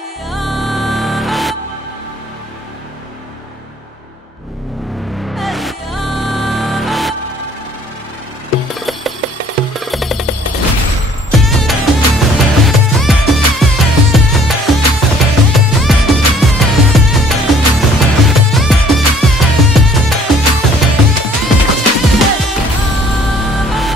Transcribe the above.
yeah.